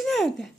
nerede?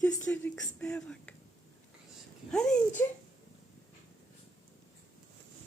Gözlerini kısmaya bak. Hani İnci?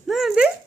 Nerede?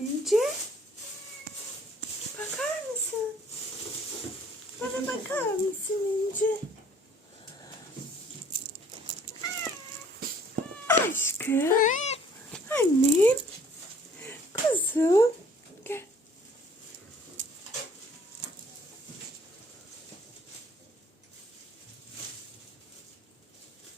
İnci? Bakar mısın? Bana bakar mısın İnci? Aşkım. Annem. Kuzum.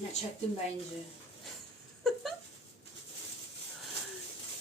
Ne çektim bence.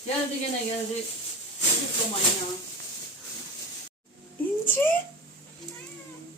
Geldi gene geldi. Roman ya. İnci.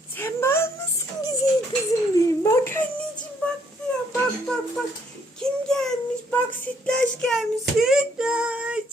Sen bal mısın güzel kızım benim? Bak anneciğim bak ya bak bak bak. Kim gelmiş? Bak sütlaç gelmiş. Sütlaç.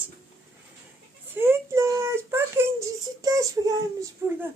Sütlaç. Bak İnci sütlaç mı gelmiş burada?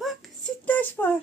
Bak sütlaç var.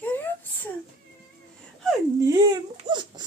Görüyor musun? Annem. Bak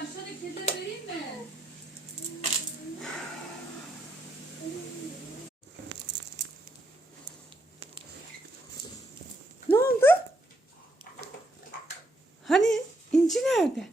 Aşağıdaki kedilere vereyim mi? Ne oldu? Hani İnci nerede?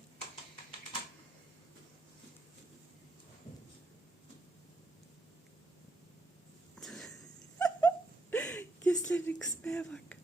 Gözlerini kısmaya bak.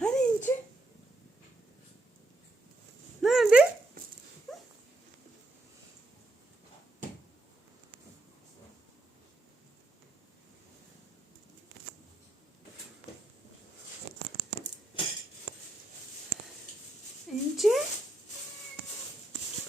Hani İnci?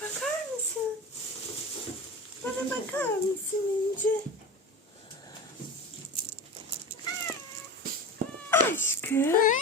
Bakar mısın? Bana bakar mısın İnci? Aşkım.